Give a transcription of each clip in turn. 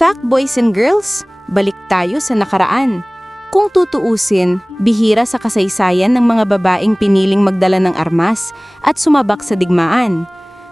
fact, boys and girls, balik tayo sa nakaraan. Kung tutuusin, bihira sa kasaysayan ng mga babaeng piniling magdala ng armas at sumabak sa digmaan.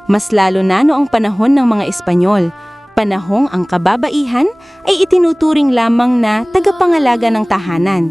Mas lalo na noong panahon ng mga Espanyol, panahong ang kababaihan ay itinuturing lamang na tagapangalaga ng tahanan.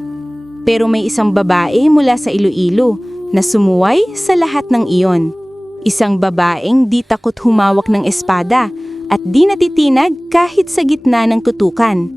Pero may isang babae mula sa Iloilo na sumuway sa lahat ng iyon. Isang babaeng di takot humawak ng espada at di natitinag kahit sa gitna ng tutukan.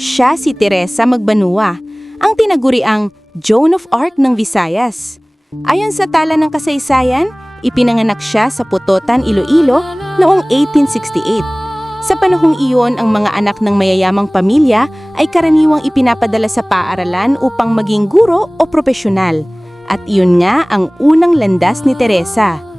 Siya si Teresa Magbanua, ang tinaguriang Joan of Arc ng Visayas. Ayon sa tala ng kasaysayan, ipinanganak siya sa Putotan, Iloilo noong 1868. Sa panahong iyon, ang mga anak ng mayayamang pamilya ay karaniwang ipinapadala sa paaralan upang maging guro o propesyonal. At iyon nga ang unang landas ni Teresa.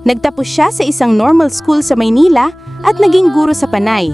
Nagtapos siya sa isang normal school sa Maynila at naging guro sa Panay.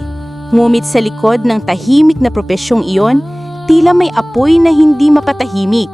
Ngumit sa likod ng tahimik na propesyong iyon, tila may apoy na hindi mapatahimik.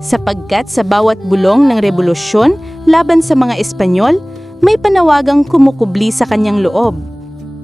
Sapagkat sa bawat bulong ng revolusyon laban sa mga Espanyol, may panawagang kumukubli sa kanyang loob.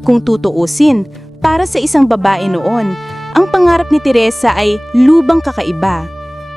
Kung tutuusin, para sa isang babae noon, ang pangarap ni Teresa ay lubang kakaiba.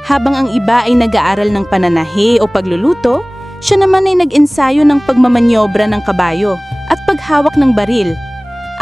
Habang ang iba ay nag-aaral ng pananahe o pagluluto, siya naman ay nag-ensayo ng pagmamanyobra ng kabayo at paghawak ng baril.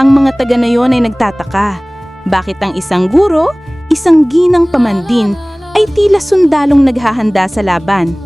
Ang mga taga na yon ay nagtataka. Bakit ang isang guro, isang ginang pamandin, ay tila sundalong naghahanda sa laban?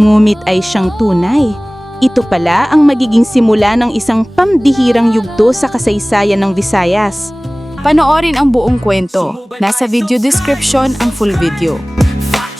Ngumit ay siyang tunay. Ito pala ang magiging simula ng isang pambihirang yugto sa kasaysayan ng Visayas. Panoorin ang buong kwento. Nasa video description ang full video.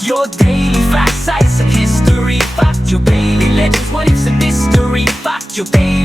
Your daily facts, sites and history. Fact your daily legends, what it's a mystery. Fact your daily